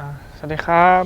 อ่าสวัสดีครับ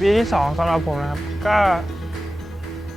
วีที่สองสำหรับผมนะครับ ก็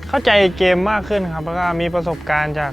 เข้าใจเกมมากขึ้นครับ แล้วก็มีประสบการณ์จาก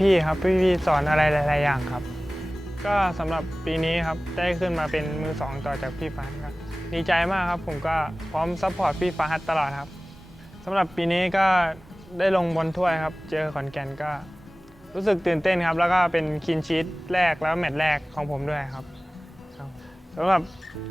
พี่ๆครับ พี่ๆสอนอะไรหลาย ๆ อย่างครับ ก็สำหรับปีนี้ครับได้ขึ้นมาเป็นมือสองต่อจากพี่ฟ้าก็ดีใจมากครับ ผมก็พร้อมซัพพอร์ตพี่ฟ้าตลอดครับสำหรับปีนี้ก็ได้ลงบอลถ้วยครับ เจอขอนแก่นก็รู้สึกตื่นเต้นครับ แล้วก็เป็นคินชีตแรกแล้วแมตช์แรกของผมด้วยครับครับ สำหรับ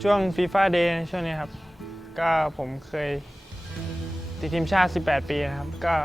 ช่วงฟีฟ่าเดย์ช่วงนี้ครับ ก็ผมเคยติดทีมชาติ 18 ปีนะครับ ก็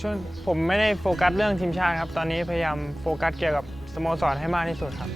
ช่วงผมไม่ได้โฟกัสเรื่องทีมชาติครับ ตอนนี้พยายามโฟกัสเกี่ยวกับสโมสรให้มากที่สุดครับ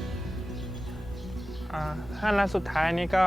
ห้านัดสุดท้ายนี้ก็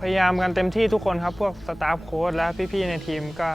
พยายามกันเต็มที่ทุกคนครับ พวกสตาฟโค้ชและพี่ๆในทีมก็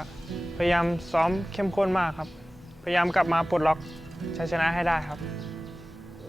พยายามซ้อมเข้มข้นมากครับ พยายามกลับมาปลดล็อกชัยชนะให้ได้ครับ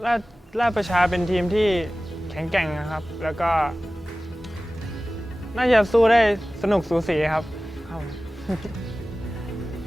ราชราชประชาเป็นทีมที่ แข็งแกร่งนะครับ แล้วก็ น่าจะสู้ได้สนุกสูสีครับครับ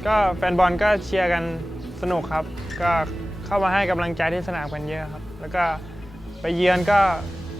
ก็แฟนบอลก็เชียร์กันสนุกครับ ก็เข้ามาให้กำลังใจที่สนามกันเยอะครับ แล้วก็ไปเยือนก็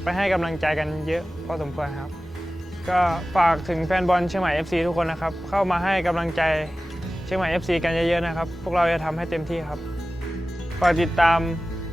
ไปให้กำลังใจกันเยอะพอสมควรครับ ก็ฝากถึงแฟนบอลเชียงใหม่ FC ทุกคนนะครับ เข้ามาให้กำลังใจเชียงใหม่ FC กันเยอะๆนะครับ พวกเราจะทำให้เต็มที่ครับฝากติดตาม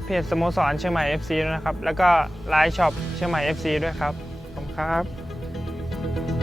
เพจสโมสรเชียงใหม่ FC ด้วยนะครับ แล้วก็ไลน์ช็อปเชียงใหม่ FC ด้วยครับ ขอบคุณครับ